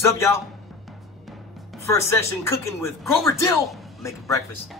What's up, y'all? First session cooking with Grover Dill, making breakfast.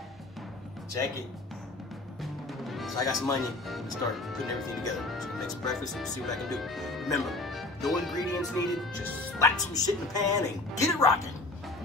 Check it. So I got some onion. Let's start putting everything together. So make some breakfast and see what I can do. Remember, no ingredients needed. Just slap some shit in the pan and get it rocking.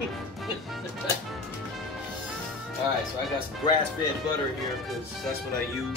All right, so I got some grass-fed butter here because that's what I use.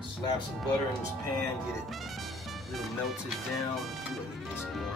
Slap some butter in this pan, get it a little melted down. Ooh, I need to get some more.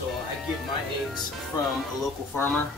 So I get my eggs from a local farmer.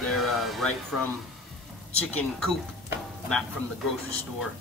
They're uh, right from chicken coop, not from the grocery store.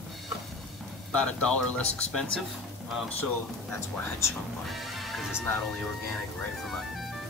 About a dollar less expensive. Um, so that's why I jump on it because it's not only organic, right from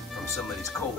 from somebody's co-op,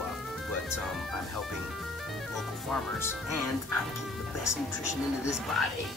but um, I'm helping local farmers and I'm getting the best nutrition into this body.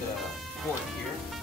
The pork here.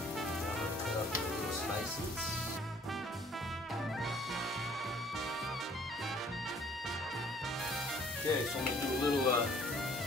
Okay, so I'm going to do a little uh,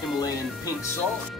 Himalayan pink salt,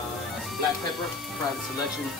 uh, some black pepper, private selection.